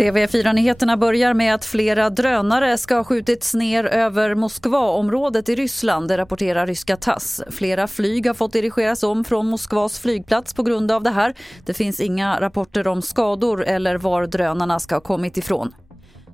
TV4-nyheterna börjar med att flera drönare ska ha skjutits ner över Moskvaområdet i Ryssland, det rapporterar ryska TASS. Flera flyg har fått dirigeras om från Moskvas flygplats på grund av det här. Det finns inga rapporter om skador eller var drönarna ska ha kommit ifrån.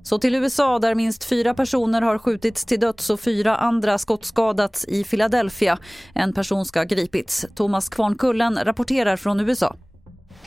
Så till USA där minst fyra personer har skjutits till döds och fyra andra skottskadats i Philadelphia. En person ska ha gripits. Thomas Kvarnkullen rapporterar från USA.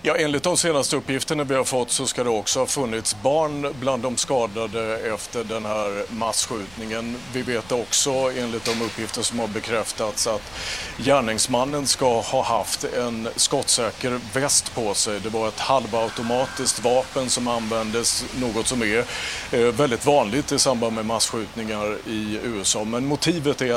Ja, enligt de senaste uppgifterna vi har fått så ska det också ha funnits barn bland de skadade efter den här massskjutningen. Vi vet också enligt de uppgifter som har bekräftats att gärningsmannen ska ha haft en skottsäker väst på sig. Det var ett halvautomatiskt vapen som användes, något som är eh, väldigt vanligt i samband med massskjutningar i USA. Men motivet är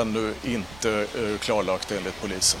ännu inte eh, klarlagt enligt polisen.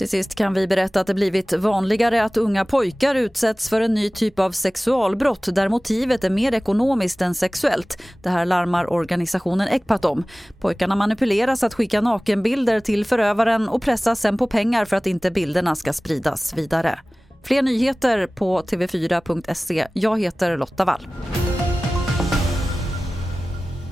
Till sist kan vi berätta att det blivit vanligare att unga pojkar utsätts för en ny typ av sexualbrott där motivet är mer ekonomiskt än sexuellt. Det här larmar organisationen Ecpat om. Pojkarna manipuleras att skicka nakenbilder till förövaren och pressas sen på pengar för att inte bilderna ska spridas vidare. Fler nyheter på tv4.se. Jag heter Lotta Wall.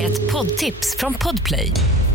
Ett poddtips från Podplay.